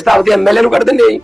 ਅਸੀਂ ਤਾਂ ਆਪਦੇ ਐਮਐਲਏ ਨੂੰ ਕੱਢ ਦਿੰਦੇ ਆ ਜੀ।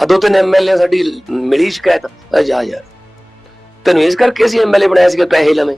ਆ ਦੋ ਤਿੰਨ ਐਮਐਲਏ ਸਾਡੀ ਮਿਲੀ ਸ਼ਿਕਾਇਤ। ਆ ਜਾ ਯਾਰ। ਤੈਨੂੰ ਇਸ ਕਰਕੇ ਅਸੀਂ ਐਮਐਲਏ ਬਣਾਇਆ ਸੀਗਾ ਪੈਸੇ ਲਵੇਂ।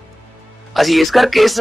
ਅਸੀਂ ਇਸ ਕਰਕੇ ਇਸ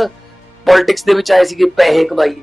ਪੋਲਿਟਿਕਸ ਦੇ ਵਿੱਚ ਆਏ ਸੀ ਕਿ ਪੈਸੇ ਕਮਾਈਏ।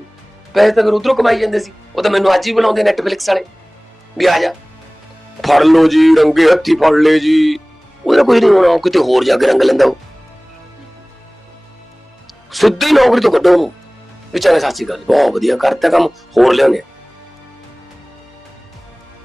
ਪੈਸੇ ਤਾਂ ਉਧਰੋਂ ਕਮਾਈ ਜਾਂਦੇ ਸੀ। ਉਹ ਤਾਂ ਮੈਨੂੰ ਅੱਜ ਹੀ ਬੁਲਾਉਂਦੇ ਨੈਟਫਲਿਕਸ ਵਾਲੇ। ਵੀ ਆ ਜਾ। ਫੜ ਲਓ ਜੀ, ਰੰਗੇ ਹੱਥੀ ਫੜ ਲੈ ਜੀ। ਉਹਦਾ ਕੁਝ ਨਹੀਂ ਹੋਣਾ, ਉਹ ਕਿਤੇ ਹੋਰ ਜਾ ਕੇ ਰੰਗ ਲੈਂਦਾ ਉਹ। ਸਿੱਧੀ ਨੌਕਰੀ ਤੋਂ ਕੱਢੋ ਉਹਨੂੰ। ਵਿਚਾਰੇ ਸੱਚੀ ਗੱਲ ਬਹੁਤ ਵਧੀਆ ਕਰਤਾ ਕੰਮ, ਹੋਰ ਲਿਆਉਂਦੇ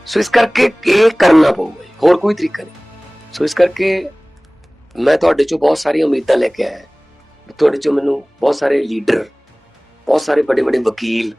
ਸੋ ਇਸ ਕਰਕੇ ਇਹ ਕਰਨਾ ਪਊਗਾ ਹੋਰ ਕੋਈ ਤਰੀਕਾ ਨਹੀਂ। ਸੋ ਇਸ ਕਰਕੇ ਮੈਂ ਤੁਹਾਡੇ ਚੋਂ ਬਹੁਤ ਸਾਰੀਆਂ ਉਮੀਦਾਂ ਲੈ ਕੇ ਆਇਆ। ਤੁਹਾਡੇ ਚੋਂ ਮੈਨੂੰ ਬਹੁਤ ਸਾਰੇ ਲੀਡਰ, ਬਹੁਤ ਸਾਰੇ ਵੱਡੇ ਵੱਡੇ ਵਕੀਲ,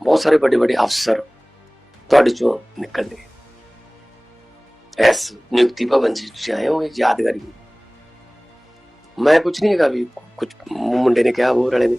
ਬਹੁਤ ਸਾਰੇ ਵੱਡੇ ਵੱਡੇ ਅਫਸਰ ਤੁਹਾਡੇ ਚੋਂ ਨਿਕਲਦੇ ਐਸ ਨਿਯੁਕਤੀ ਭਵਨ ਜੀ ਤੁਸੀਂ ਆਏ ਹੋ ਇਹ ਯਾਦਗਾਰੀ ਮੈਂ ਕੁਝ ਨਹੀਂ ਹੈਗਾ ਵੀ ਕੁਝ ਮੁੰਡੇ ਨੇ ਕਿਹਾ, ਹੋਰ ਵਾਲੇ ਨੇ।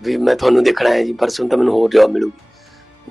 ਵੀ ਮੈਂ ਤੁਹਾਨੂੰ ਦੇਖਣਾ ਹੈ ਜੀ, ਪਰਸੋਂ ਤਾਂ ਮੈਨੂੰ ਹੋਰ ਜੌਬ ਮਿਲੂਗੀ।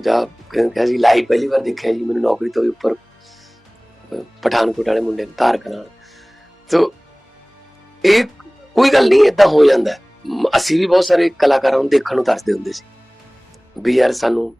ਜਾਂ ਕਿਹਾ ਸੀ ਲਾਈਵ ਪਹਿਲੀ ਵਾਰ ਦੇਖਿਆ ਜੀ, ਮੈਨੂੰ ਨੌਕਰੀ ਤੋਂ ਵੀ ਉੱਪਰ ਪਠਾਨਕੋਟ ਵਾਲੇ ਮੁੰਡੇ ਧਾਰਕ ਨਾਲ ਸੋ, ਇਹ ਕੋਈ ਗੱਲ ਨਹੀਂ ਇਦਾਂ ਹੋ ਜਾਂਦਾ ਅਸੀਂ ਵੀ ਬਹੁਤ ਸਾਰੇ ਕਲਾਕਾਰਾਂ ਨੂੰ ਦੇਖਣ ਨੂੰ ਤਰਸਦੇ ਹੁੰਦੇ ਸੀ। ਵੀ ਯਾਰ ਸਾਨੂੰ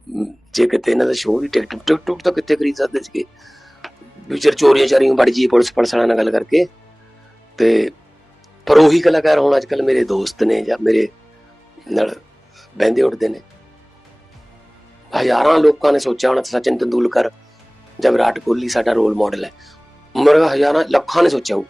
ਜੇ ਕਿਤੇ ਇਹਨਾਂ ਦਾ ਸ਼ੋਅ ਦੀ ਟਿਕਟ ਟਿਕਟ ਟੁਕਟ ਤਾਂ ਕਿੱਥੇ ਖਰੀਦ ਸਕਦੇ ਸੀਗੇ? ਵੀ ਚਰ ਚੋਰੀਆਂ ਚਾਰੀਆਂ ਵੜ ਜੀ ਪੁਲਿਸ ਪਲਸਣਾ ਨਾਲ ਗੱਲ ਕਰਕੇ। ਤੇ, ਪਰ ਉਹੀ ਕਲਾਕਾਰ ਹੁਣ ਅੱਜਕੱਲ ਮੇਰੇ ਦੋਸਤ ਨੇ ਜਾਂ ਮੇਰੇ ਨਾਲ ਬਹਿੰਦੇ ਉੱਠਦੇ ਨੇ। ਹਜ਼ਾਰਾਂ ਲੋਕਾਂ ਨੇ ਸੋਚਿਆ ਹੋਣਾ ਸਚਿਨ ਤੰਦੂਲਕਰ ਜਾਂ ਵਿਰਾਟ ਕੋਹਲੀ ਸਾਡਾ ਰੋਲ ਮਾਡਲ ਹੈ। ਮਰਗਾ ਹਜ਼ਾਰਾਂ, ਲੱਖਾਂ ਨੇ ਸੋਚਿਆ ਹੋਊ।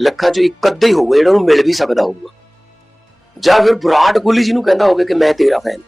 ਲੱਖਾਂ ਚੋਂ ਇੱਕ ਅੱਧਾ ਹੀ ਹੋਊਗਾ, ਜਿਹੜਾ ਉਹਨੂੰ ਮਿਲ ਵੀ ਸਕਦਾ ਹੋਊਗਾ। ਜਾਂ ਫਿਰ ਵਿਰਾਟ ਕੋਹਲੀ ਜੀ ਨੂੰ ਕਹਿੰਦਾ ਹੋਵੇ ਕਿ ਮੈਂ ਤੇਰਾ ਫੈਨ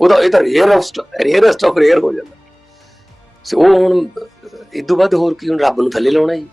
ਉਹਦਾ ਇਹ ਤਾਂ ਰੇਅਰਸਟ ਰੇਅਰਸਟ ਆਫ ਰੇਅਰ ਹੋ ਜਾਂਦਾ। ਸੋ ਉਹ ਹੁਣ ਇਦੋਂ ਬਾਅਦ ਹੋਰ ਕੀ ਹੁਣ ਰੱਬ ਨੂੰ ਥੱਲੇ ਲਾਉਣਾ ਜੀ।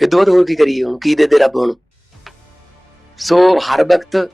ਇਦੋਂ ਬਾਅਦ ਹੋਰ ਕੀ ਕਰੀਏ ਹੁਣ? ਕੀ ਦੇ ਦੇ ਰੱਬ ਹੁਣ? ਸੋ ਹਰ ਵਕਤ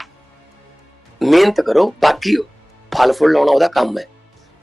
ਮਿਹਨਤ ਕਰੋ, ਬਾਕੀ ਫਲ ਫੁੱਲ ਲਾਉਣਾ ਉਹਦਾ ਕੰਮ ਹੈ।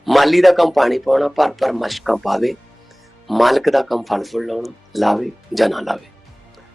ਮਾਲੀ ਦਾ ਕੰਮ ਪਾਣੀ ਪਾਉਣਾ ਭਰ ਭਰ ਮਸ਼ਕਾਂ ਪਾਵੇ, ਮਾਲਕ ਦਾ ਕੰਮ ਫਲ ਫੁੱਲ ਲਾਉਣਾ, ਲਾਵੇ ਜਾਂ ਨਾ ਲਾਵੇ।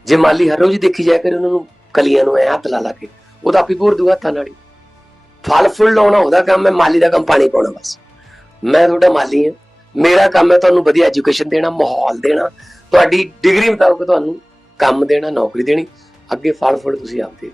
ਜੇ ਮਾਲੀ ਹਰ ਰੋਜ਼ ਦੇਖੀ ਜਾਇਆ ਕਰੇ, ਉਹਨਾਂ ਨੂੰ ਕਲੀਆਂ ਨੂੰ ਐ ਹੱਥ ਲਾ ਲਾ ਕੇ, ਉਹ ਤਾਂ ਆਪੀ ਭੋਰ ਦੂਗਾ ਹੱਥਾਂ ਨਾਲ ਫਲ ਫੁੱਲ ਲਾਉਣਾ ਉਹਦਾ ਕੰਮ ਹੈ, ਮਾਲੀ ਦਾ ਕੰਮ ਪਾਣੀ ਪਾਉਣਾ ਬਸ। ਮੈਂ ਤੁਹਾਡਾ ਮਾਲੀ ਹਾਂ, ਮੇਰਾ ਕੰਮ ਹੈ ਤੁਹਾਨੂੰ ਵਧੀਆ ਐਜੂਕੇਸ਼ਨ ਦੇਣਾ, ਮਾਹੌਲ ਦੇਣਾ, ਤੁਹਾਡੀ ਡਿਗਰੀ ਮੁਤਾਬਕ ਤੁਹਾਨੂੰ ਕੰਮ ਦੇਣਾ, ਨੌਕਰੀ ਦੇਣੀ, ਅੱਗੇ ਫਲ ਫੁੱਲ ਤੁਸੀਂ ਆਪਦੇ।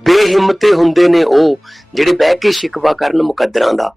ਬੇਹਿੰਮਤੇ ਹੁੰਦੇ ਨੇ ਉਹ, ਜਿਹੜੇ ਬਹਿ ਕੇ ਸ਼ਿਕਵਾ ਕਰਨ ਮੁਕੱਦਰਾਂ ਦਾ।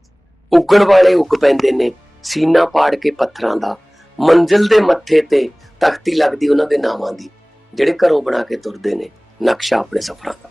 ਉੱਗਣ ਵਾਲੇ ਉੱਗ ਪੈਂਦੇ ਨੇ, ਸੀਨਾ ਪਾੜ ਕੇ ਪੱਥਰਾਂ ਦਾ, ਮੰਜ਼ਿਲ ਦੇ ਮੱਥੇ ਤੇ ਤਖਤੀ ਲੱਗਦੀ ਉਹਨਾਂ ਦੇ ਨਾਵਾਂ ਦੀ, ਜਿਹੜੇ ਘਰੋਂ ਬਣਾ ਕੇ ਤੁਰਦੇ ਨੇ, ਨਕਸ਼ਾ ਆਪਣੇ ਸਫ਼ਰਾਂ ਦਾ।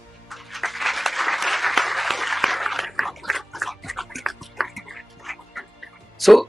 ਸੋ,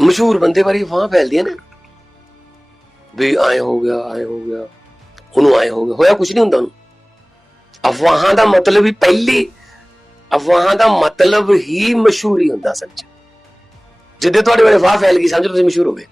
ਮਸ਼ਹੂਰ ਬੰਦੇ ਬਾਰੇ ਵਾਹ ਫੈਲਦੀਆਂ ਨੇ। ਵੀ ਆਏ ਹੋ ਗਿਆ, ਆਏ ਹੋ ਗਿਆ, ਉਹਨੂੰ ਆਏ ਹੋ ਗਿਆ, ਹੋਇਆ ਕੁਝ ਨਹੀਂ ਹੁੰਦਾ ਉਹਨੂੰ। ਅਫਵਾਹਾਂ ਦਾ ਮਤਲਬ ਹੀ ਪਹਿਲੀ ਅਫਵਾਹਾਂ ਦਾ ਮਤਲਬ ਹੀ ਮਸ਼ਹੂਰੀ ਹੁੰਦਾ ਸੱਚ। ਜਿੱਦੇ ਤੁਹਾਡੇ ਬਾਰੇ ਵਾਹ ਫੈਲ ਗਈ, ਸਮਝੋ ਤੁਸੀਂ ਮਸ਼ਹੂਰ ਹੋ ਗਏ।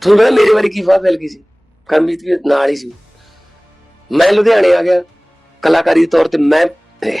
ਤੁਹਾਨੂੰ ਪਤਾ ਮੇਰੇ ਬਾਰੇ ਕੀ ਵਾਹ ਫੈਲ ਗਈ ਸੀ? ਕਰਮਜੀਤ ਵੀ ਨਾਲ ਹੀ ਸੀ। ਮੈਂ ਲੁਧਿਆਣੇ ਆ ਗਿਆ। ਕਲਾਕਾਰੀ ਦੇ ਤੌਰ ਤੇ ਮੈਂ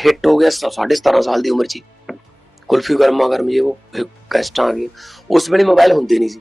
ਹਿੱਟ ਹੋ ਗਿਆ 17.5 ਸਾਲ ਦੀ ਉਮਰ 'ਚ ਹੀ। ਕੁਲਫੀ ਗਰਮਾ ਗਰਮ ਜੇ, ਉਹ ਕੈਸਟਾਂ ਆ ਗਈ ਉਸ ਵੇਲੇ ਮੋਬਾਈਲ ਹੁੰਦੇ ਨਹੀਂ ਸੀ।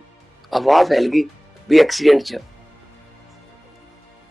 ਅਫਵਾਹ ਫੈਲ ਗਈ ਵੀ ਐਕਸੀਡੈਂਟ 'ਚ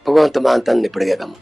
ਭਗਵੰਤ ਮਾਨ ਤਾਂ ਨਿਪੜ ਗਿਆ ਕੰਮ।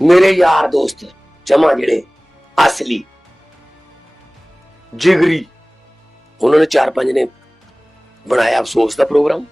ਮੇਰੇ ਯਾਰ ਦੋਸਤ ਜਮਾ ਜਿਹੜੇ ਅਸਲੀ ਜਿਗਰੀ। ਉਹਨਾਂ ਨੇ ਚਾਰ ਪੰਜ ਨੇ ਬਣਾਇਆ ਅਫਸੋਸ ਦਾ ਪ੍ਰੋਗਰਾਮ।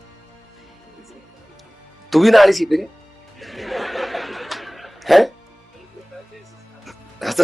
ਤੂੰ ਵੀ ਨਾਲ ਹੀ ਸੀ ਵੀਰੇ। ਹੈ?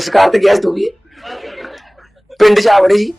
ਸਰਕਾਰ ਤੇ ਗਿਆ ਸੀ ਤੂੰ ਵੀ। ਪਿੰਡ ਜਾ ਵੜੇ ਜੀ।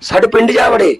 ਸਾਡੇ ਪਿੰਡ ਜਾ ਵੜੇ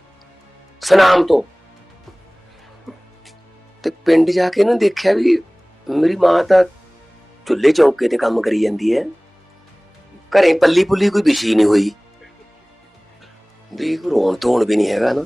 ਸਨਾਮ ਤੋਂ। ਤੇ ਪਿੰਡ ਜਾ ਕੇ ਨਾ ਦੇਖਿਆ ਵੀ ਮੇਰੀ ਮਾਂ ਤਾਂ ਚੁੱਲ੍ਹੇ ਚੌਕੇ ਤੇ ਕੰਮ ਕਰੀ ਜਾਂਦੀ ਹੈ। ਘਰੇ ਪੱਲੀ ਪੁੱਲੀ ਕੋਈ ਵਿਸ਼ੀ ਨਹੀਂ ਹੋਈ। ਵੀ ਰੋਣ ਧੋਣ ਵੀ ਨਹੀਂ ਹੈਗਾ ਨਾ।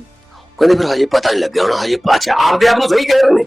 ਕਹਿੰਦੇ ਫਿਰ ਹਜੇ ਪਤਾ ਨਹੀਂ ਲੱਗਿਆ ਹੋਣਾ ਹਜੇ ਪਾਛਾ ਆਪਦੇ ਆਪ ਨੂੰ ਸਹੀ ਕਹਿ ਰਹੇ ਨੇ।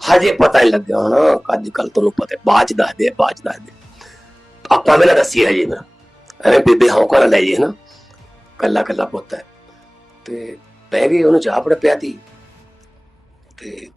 ਹਜੇ ਪਤਾ ਨਹੀਂ ਲੱਗਿਆ ਹੋਣਾ ਅੱਜ ਕੱਲ ਤੁਹਾਨੂੰ ਪਤਾ ਬਾਅਦ ਚ ਦੱਸਦੇ ਆ, ਬਾਅਦ ਚ ਦੱਸਦੇ ਆਪਾਂ ਮੇਰਾ ਦੱਸੀ ਹਜੇ ਨਾ। ਐਵੇਂ ਬੇਬੇ ਹੌਂਕਾ ਨਾ ਲੈ ਜੇ ਨਾ। ਕੱਲਾ ਕੱਲਾ ਪੁੱਤ ਹੈ। ਤੇ ਪੈ ਗਈ ਉਹਨੂੰ ਚਾਹ ਪੜ ਪਿਆ ਤੀ ਤੇ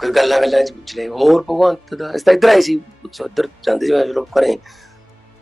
ਕੋਈ ਗੱਲਾਂ ਗੱਲਾਂ ਚ ਪੁੱਛ ਲੈ ਹੋਰ ਭਗਵੰਤ ਦਾ ਇਸ ਤਾਂ ਇੱਧਰ ਆਈ ਸੀ। ਉੱਧਰ ਜਾਂਦੇ ਸੀ ਮੈਂ ਚਲੋ ਕਰੇ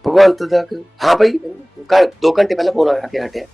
ਭਗਵੰਤ ਦਾ ਕਿ- ਹਾਂ ਭਾਈ ਘਰ 2 ਘੰਟੇ ਪਹਿਲਾਂ ਫੋਨ ਆ ਕੇ ਹਟਿਆ।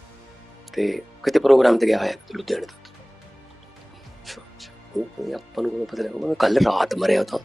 ਤੇ ਕਿਤੇ ਪ੍ਰੋਗਰਾਮ ਤੇ ਗਿਆ ਹੋਇਆ ਲੁਧਿਆਣੇ ਤੋਂ। ਅੱਛਾ, ਅੱਛਾ। ਉਹ ਕੋਈ ਆਪਾਂ ਨੂੰ ਕੋਈ ਪਤਾ ਲੱਗਾ ਕੱਲ ਰਾਤ ਮਰਿਆ ਉਹ ਤਾਂ।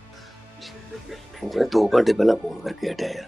ਉਹ 2 ਘੰਟੇ ਪਹਿਲਾਂ ਫੋਨ ਕਰਕੇ ਹਟਿਆ ਯਾਰ।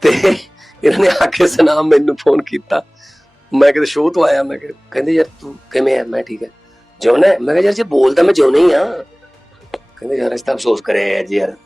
ਤੇ ਇਹਨਾਂ ਨੇ ਆ ਕੇ ਸਨਾਮ ਮੈਨੂੰ ਫੋਨ ਕੀਤਾ। ਮੈਂ ਕਿਤੇ ਸ਼ੋਅ ਤੋਂ ਆਇਆ ਮੈਂ ਕਿਹਾ ਕਹਿੰਦੇ ਯਾਰ ਤੂੰ ਕਿਵੇਂ ਆ? ਮੈਂ ਠੀਕ ਹੈ। ਜਿਉਣਾ ਹੈ? ਮੈਂ ਕਿਹਾ ਯਾਰ ਜੇ ਬੋਲਦਾ ਮੈਂ ਜਿਉਣਾ ਹੀ ਆ। ਕਹਿੰਦੇ ਯਾਰ ਇਸ ਤਾਂ ਅਫਸੋਸ ਕਰਿਆ ਅੱਜ ਯਾਰ।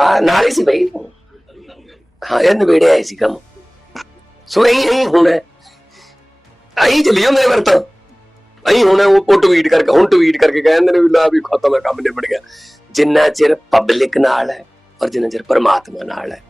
ਆ ਨਾਲ ਹੀ ਸੀ ਬਈ। ਹਾਂ, ਇਹ ਨਵੇੜੇ ਆਏ ਸੀ ਕੰਮ। ਸੋ ਐਂ ਐਂ ਹੋਣਾ ਐਂ ਚੱਲਿਓ ਮੇਰੇ ਵਰਤ। ਐਂ ਹੋਣਾ ਉਹ ਟਵੀਟ ਕਰਕੇ ਹੁਣ ਟਵੀਟ ਕਰਕੇ ਕਹਿੰਦੇ ਨੇ ਵੀ ਲਾ ਵੀ ਖਤਮ ਹੈ ਕੰਮ ਨਿਬੜ ਗਿਆ। ਜਿੰਨਾ ਚਿਰ ਪਬਲਿਕ ਨਾਲ ਹੈ ਔਰ ਜਿੰਨਾ ਚਿਰ ਪਰਮਾਤਮਾ ਨਾਲ ਹੈ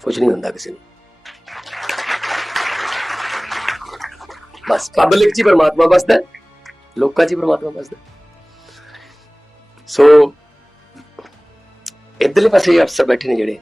ਕੁਝ ਨਹੀਂ ਹੁੰਦਾ ਕਿਸੇ ਨੂੰ। ਬਸ ਪਬਲਿਕ 'ਚ ਹੀ ਪਰਮਾਤਮਾ ਬਸਦਾ ਲੋਕਾਂ 'ਚ ਹੀ ਪਰਮਾਤਮਾ ਬਸਦਾ ਸੋ, ਇਧਰਲੇ ਪਾਸੇ ਅਫਸਰ ਬੈਠੇ ਨੇ ਜਿਹੜੇ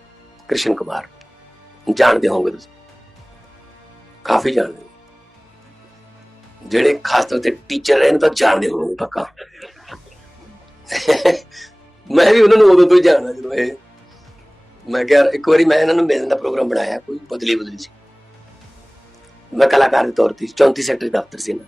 ਕ੍ਰਿਸ਼ਨ ਕੁਮਾਰ। ਜਾਣਦੇ ਹੋਵੋਗੇ ਤੁਸੀਂ। ਕਾਫੀ ਜਾਣਦੇ ਹੋ ਜਿਹੜੇ ਖਾਸ ਤੌਰ ਤੇ ਟੀਚਰ ਰਹੇ ਤਾਂ ਜਾਣਦੇ ਹੋਵੋਗੇ ਪੱਕਾ। ਮੈਂ ਵੀ ਉਹਨਾਂ ਨੂੰ ਉਦੋਂ ਤੋਂ ਜਾਣਦਾ ਜਦੋਂ ਇਹ। ਮੈਂ ਕਿਹਾ ਇੱਕ ਵਾਰੀ ਮੈਂ ਇਹਨਾਂ ਨੂੰ ਮਿਲਣ ਦਾ ਪ੍ਰੋਗਰਾਮ ਬਣਾਇਆ, ਕੋਈ ਬਦਲੀ ਬਦਲੀ ਸੀ। ਮੈਂ ਕਲਾਕਾਰ ਦੇ ਤੌਰ ਤੇ 34 ਸੈਕਟਰ ਦਫ਼ਤਰ ਸੀ ਨਾ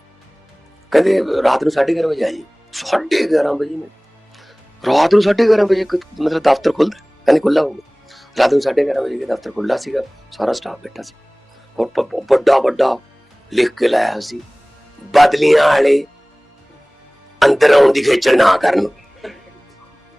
ਕਹਿੰਦੇ ਰਾਤ ਨੂੰ 11:30 ਵਜੇ ਆਜੀ 11:30 ਵਜੇ ਮੈਂ। ਰਾਤ ਨੂੰ 11:30 ਵਜੇ ਮਤਲਬ ਦਫ਼ਤਰ ਖੁੱਲਦਾ, ਕਹਿੰਦੇ ਖੁੱਲਾ ਹੋਊਗਾ। ਰਾਤ ਨੂੰ 11:30 ਵਜੇ ਦਫ਼ਤਰ ਖੁੱਲਾ ਸੀਗਾ, ਸਾਰਾ ਸਟਾਫ ਬੈਠਾ ਸੀ। ਔਰ ਵੱਡਾ ਵੱਡਾ ਲਿਖ ਕੇ ਲਾਇਆ ਸੀ, ਬਦਲੀਆਂ ਵਾਲੇ ਅੰਦਰ ਆਉਣ ਦੀ ਖੇਚਲ ਨਾ ਕਰਨ।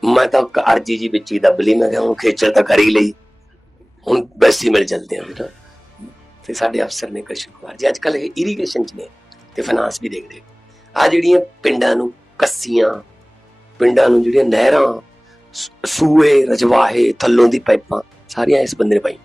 ਮੈਂ ਤਾਂ ਅਰਜੀ ਜੀ ਵਿੱਚ ਹੀ ਦੱਬ ਲਈ, ਮੈਂ ਕਿਹਾ ਹੁਣ ਖੇਚਲ ਤਾਂ ਕਰ ਹੀ ਲਈ। ਹੁਣ ਬੈਸੀ ਮਿਲ ਜਾਂਦੇ ਆ ਬੇਟਾ। ਤੇ ਸਾਡੇ ਅਫਸਰ ਨੇ ਕ੍ਰਿਸ਼ਨ ਕੁਮਾਰ ਜੀ, ਅੱਜ ਕੱਲ ਇਹ ਇਰੀਗੇਸ਼ਨ ਚ ਨੇ ਤੇ ਫਾਈਨਾਂਸ ਵੀ ਦੇਖਦੇ ਆ। ਜਿਹੜੀਆਂ ਪਿੰਡਾਂ ਨੂੰ ਕੱਸੀਆਂ, ਪਿੰਡਾਂ ਨੂੰ ਜਿਹੜੀਆਂ ਨਹਿਰਾਂ ਸੂਏ, ਰਜਵਾਹੇ, ਥੱਲੋਂ ਦੀ ਪਾਈਪਾਂ, ਸਾਰੀਆਂ ਇਸ ਬੰਦੇ ਨੇ ਪਾਈ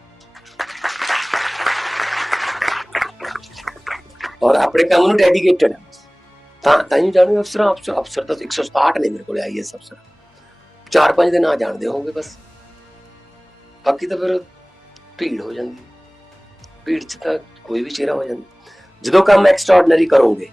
ਔਰ ਆਪਣੇ ਕੰਮ ਨੂੰ ਡੈਡੀਕੇਟਡ ਤਾਂ ਤਾਂ ਹੀ ਜਾਣੋ ਅਫਸਰ ਅਫਸਰ ਤਾਂ 167 ਨੇ ਮੇਰੇ ਕੋਲ ਆਈਐਸ ਅਫਸਰ। ਚਾਰ ਪੰਜ ਦੇ ਨਾਂ ਜਾਣਦੇ ਹੋਗੇ ਬਸ। ਬਾਕੀ ਤਾਂ ਫਿਰ ਭੀੜ ਹੋ ਜਾਂਦੀ ਭੀੜ 'ਚ ਤਾਂ ਕੋਈ ਵੀ ਚਿਹਰਾ ਹੋ ਜਾਂਦਾ। ਜਦੋਂ ਕੰਮ ਐਕਸਟਰਾordinary ਕਰੋਗੇ,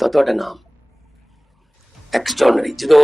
ਤਾਂ ਤੁਹਾਡਾ ਨਾਮ ਐਕਸਟਰਾordinary ਜਦੋਂ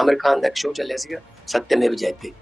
ਆਮਿਰ ਖਾਨ ਦਾ ਇੱਕ ਸ਼ੋਅ ਚੱਲਿਆ ਸੀਗਾ ਸਤਿਆਮੇਵ ਜਯਤੇ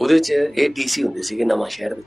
ਉਹਦੇ 'ਚ ਇਹ ਡੀਸੀ ਹੁੰਦੇ ਸੀਗੇ ਨਵਾਂ ਸ਼ਹਿਰ ਦੇ।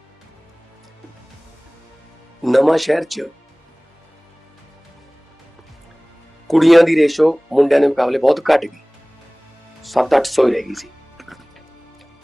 ਨਵਾਂ ਸ਼ਹਿਰ 'ਚ ਕੁੜੀਆਂ ਦੀ ਰੇਸ਼ੋ ਮੁੰਡਿਆਂ ਦੇ ਮੁਕਾਬਲੇ ਬਹੁਤ ਘਟ ਗਈ। 7-800 ਹੀ ਰਹਿ ਗਈ ਸੀ।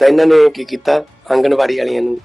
ਤਾਂ ਇਹਨਾਂ ਨੇ ਕੀ ਕੀਤਾ? ਆਂਗਣਵਾੜੀ ਵਾਲੀਆਂ ਨੂੰ,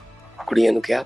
ਕੁੜੀਆਂ ਨੂੰ ਕਿਹਾ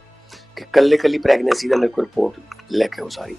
ਕਿ ਕੱਲੇ ਕੱਲੀ ਪ੍ਰੈਗਨੈਂਸੀ ਦਾ ਮੇਰੇ ਕੋਲ ਰਿਪੋਰਟ ਲੈ ਕੇ ਆਓ ਸਾਰੀ।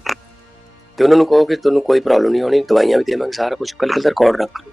ਤੇ ਉਹਨਾਂ ਨੂੰ ਕਹੋ ਕਿ ਤੁਹਾਨੂੰ ਕੋਈ ਪ੍ਰੋਬਲਮ ਨਹੀਂ ਹੋਣੀ ਦਵਾਈਆਂ ਵੀ ਦੇਵਾਂਗੇ, ਸਾਰਾ ਕੁਝ ਕੱਲ ਕੱਲ ਦਾ ਰਿਕਾਰਡ ਰੱਖ ਲਓ।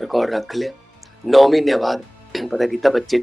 ਰਿਕਾਰਡ ਰੱਖ ਲਿਆ। 9 ਮਹੀਨੇ ਬਾਅਦ ਪਤਾ ਕੀਤਾ ਬੱਚੇ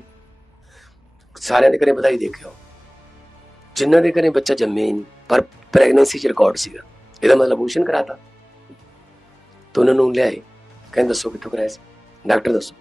ਸਾਰਿਆਂ ਦੇ ਘਰੇ ਵਧਾਈ ਦੇ ਕੇ ਆਓ ਜਿਨ੍ਹਾਂ ਦੇ ਘਰੇ ਬੱਚਾ ਜੰਮਿਆ ਹੀ ਨਹੀਂ, ਪਰ ਪ੍ਰੈਗਨੈਂਸੀ ਚ ਰਿਕਾਰਡ ਸੀਗਾ। ਇਹਦਾ ਮਤਲਬ ਅਬੋਰਸ਼ਨ ਕਰਾਤਾ। ਤਾਂ ਉਹਨਾਂ ਨੂੰ ਲਿਆਏ। ਕਹਿੰਦੇ ਦੱਸੋ ਕਿੱਥੋਂ ਕਰਾਇਆ ਸੀ? ਡਾਕਟਰ ਦੱਸੋ।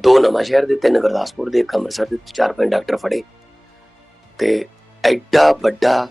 ਦੋ ਨਵਾਂ ਸ਼ਹਿਰ ਦੇ, ਤਿੰਨ ਗੁਰਦਾਸਪੁਰ ਦੇ, ਇੱਕ ਅੰਮ੍ਰਿਤਸਰ ਦੇ, ਚਾਰ ਪੰਜ ਡਾਕਟਰ ਫੜੇ। ਤੇ ਐਡਾ ਵੱਡਾ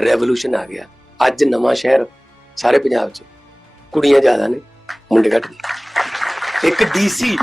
ਰੈਵੋਲੂਸ਼ਨ ਆ ਗਿਆ। ਅੱਜ ਨਵਾਂ ਸ਼ਹਿਰ ਸਾਰੇ ਪੰਜਾਬ 'ਚ ਕੁੜੀਆਂ ਜ਼ਿਆਦਾ ਨੇ, ਮੁੰਡੇ ਘੱਟ ਨੇ। ਇੱਕ ਡੀਸੀ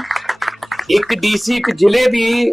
ਇੱਕ ਡੀਸੀ ਇੱਕ ਜ਼ਿਲ੍ਹੇ ਦੀ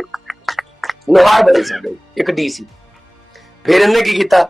ਨਵਾਬ ਬਣੇ ਸਾਡੇ ਇੱਕ ਡੀਸੀ ਫਿਰ ਇਹਨੇ ਕੀ ਕੀਤਾ?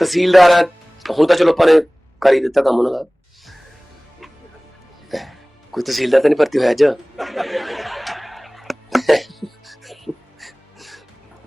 ਤਹਿਸੀਲਦਾਰਾਂ, ਹੁਣ ਤਾਂ ਚਲੋ ਆਪਾਂ ਨੇ ਕਰ ਹੀ ਦਿੱਤਾ ਕੰਮ ਉਹਨਾਂ ਦਾ। ਕੋਈ ਤਹਿਸੀਲਦਾਰ ਤਾਂ ਨਹੀਂ ਭਰਤੀ ਹੋਇਆ ਅੱਜ?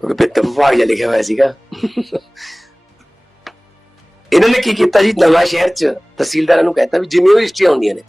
ਕਿਉਂਕਿ ਪਿੱਤ ਵਿਭਾਗ ਜਿਹਾ ਲਿਖਿਆ ਹੋਇਆ ਸੀਗਾ। ਕੀ ਕੀਤਾ ਜੀ? ਨਵਾਂ ਸ਼ਹਿਰ ਚ ਤਹਿਸੀਲਦਾਰਾਂ ਨੂੰ ਕਹਿਤਾ ਵੀ ਜਿੰਨੀਆਂ ਵੀ ਰਜਿਸਟਰੀਆਂ ਹੁੰਦੀਆਂ ਨੇ,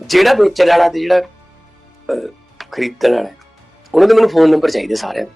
ਜਿਹੜਾ ਵੇਚਣ ਵਾਲਾ ਤੇ ਜਿਹੜਾ ਖਰੀਦਣ ਵਾਲਾ, ਉਹਨਾਂ ਦੇ ਮੈਨੂੰ ਫੋਨ ਨੰਬਰ ਚਾਹੀਦੇ ਸਾਰਿਆਂ ਦੇ।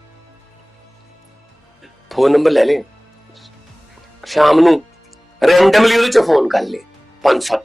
ਫੋਨ ਨੰਬਰ ਲੈ ਲੈ ਸ਼ਾਮ ਨੂੰ ਰੈਂਡਮਲੀ ਉਹਦੇ ਚ ਫੋਨ ਕਰ ਲੈ ਪੰਜ ਸੱਤ।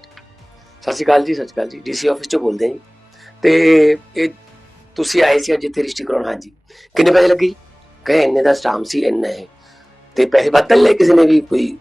ਸਤਿ ਸ਼੍ਰੀ ਅਕਾਲ ਜੀ, ਸਤਿ ਸ਼੍ਰੀ ਅਕਾਲ ਜੀ। ਡੀਸੀ ਆਫਿਸ ਚ ਬੋਲਦੇ ਹਾਂ ਜੀ। ਤੇ ਇਹ ਤੁਸੀਂ ਆਏ ਸੀ ਅੱਜ ਇੱਥੇ ਰਜਿਸਟਰੀ ਕਰਾਉਣ, ਹਾਂਜੀ। ਕਿੰਨੇ ਪੈਸੇ ਲੱਗੇ ਜੀ? ਕਹੇ ਇੰਨੇ ਦਾ ਸਟਾਮ ਸੀ, ਇੰਨਾ ਹੈ। ਤੇ ਪੈਸੇ ਵੱਧ ਲੈ ਕਿਸੇ ਨੇ ਵੀ ਕੋਈ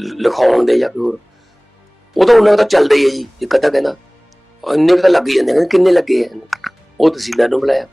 ਲਿਖਾਉਣ ਦੇ ਜਾਂ ਕੋਈ ਹੋਰ। ਉਹ ਤਾਂ ਉਹਨਾਂ ਦਾ ਚੱਲਦਾ ਹੀ ਹੈ ਜੀ, ਇੱਕ ਅੱਧਾ ਕਹਿੰਦਾ, ਇੰਨੇ ਕੁ ਤਾਂ ਲੱਗ ਹੀ ਜਾਂਦੇ, ਕਹਿੰਦੇ ਕਿੰਨੇ ਲੱਗੇ ਆ ਉਹ ਤਹਿਸੀਲਦਾਰ ਨੂੰ ਬੁਲਾਇਆ।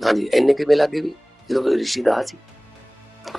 ਹਾਂਜੀ, ਇੰਨੇ ਕਿਵੇਂ ਲੱਗੇ ਵੀ? ਜਦੋਂ ਰਿਸ਼ਤੇਦਾਰ ਸੀ,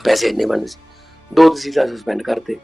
ਪੈਸੇ ਇੰਨੇ ਬਣਦੇ ਸੀ। ਦੋ ਤਹਿਸੀਲਦਾਰ ਸਸਪੈਂਡ ਕਰਤੇ।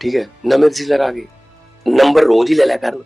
ਠੀਕ ਹੈ, ਨਵੇਂ ਤਹਿਸੀਲਦਾਰ ਆ ਗਏ। ਨੰਬਰ ਰੋਜ਼ ਹੀ ਲੈ ਲਿਆ ਕਰਨ।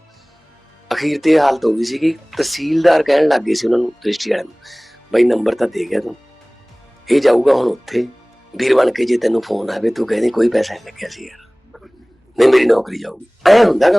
ਅਖੀਰ ਤੇ ਇਹ ਹਾਲਤ ਹੋ ਗਈ ਸੀ ਕਿ ਤਹਿਸੀਲਦਾਰ ਕਹਿਣ ਲੱਗ ਗਏ ਸੀ ਉਹਨਾਂ ਨੂੰ, ਰਜਿਸਟਰੀ ਵਾਲਿਆਂ ਨੂੰ, ਬਈ ਨੰਬਰ ਤਾਂ ਦੇ ਗਿਆ ਤੂੰ। ਇਹ ਜਾਊਗਾ ਹੁਣ ਉੱਥੇ। ਵੀਰ ਬਣ ਕੇ ਜੇ ਤੈਨੂੰ ਫੋਨ ਆਵੇ, ਤੂੰ ਕਹਿੰਦੀ ਕੋਈ ਪੈਸਾ ਨਹੀਂ ਲੱਗਿਆ ਸੀ ਯਾਰ। ਨਹੀਂ ਮੇਰੀ ਨੌਕਰੀ ਜਾਊਗੀ। ਐ ਹੁੰਦਾ